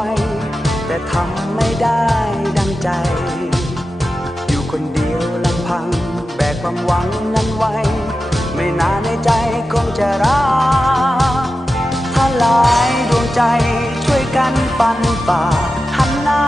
ไว้แต่ทำไม่ได้ดังใจ อยู่คนเดียวลำพัง แบกความหวังนั้นไว้ ไม่นานในใจคงจะรักถ้าหลายดวงใจช่วยกันปันฝ่าหันหน้า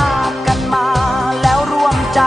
กันมาแล้วร่วมใจ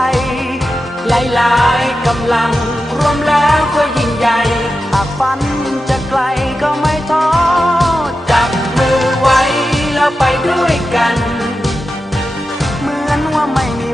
หลายๆกำลัง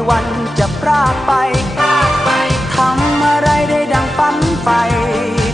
วันจะพรากไปพรากไปทำอะไรได้ดังฝันไฟ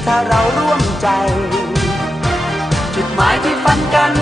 ถ้าเราร่วมใจ จุดหมายที่ฝันกัน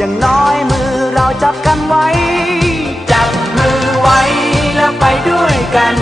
อย่างน้อยมือเราจับกันไว้ จับมือไว้แล้วไปด้วยกัน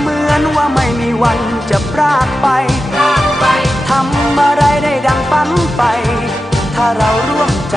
เหมือนว่าไม่มีวันจะพรากไปพรากไปทำอะไรได้ดังฝันไป ถ้าเราร่วมใจ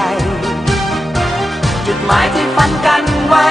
จุดหมายที่ฝันกันไว้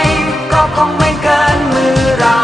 ก็คงไม่เกินมือเรา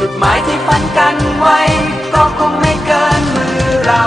จุดหมายที่ฝันกันไว้ ก็คงไม่เกินมือเรา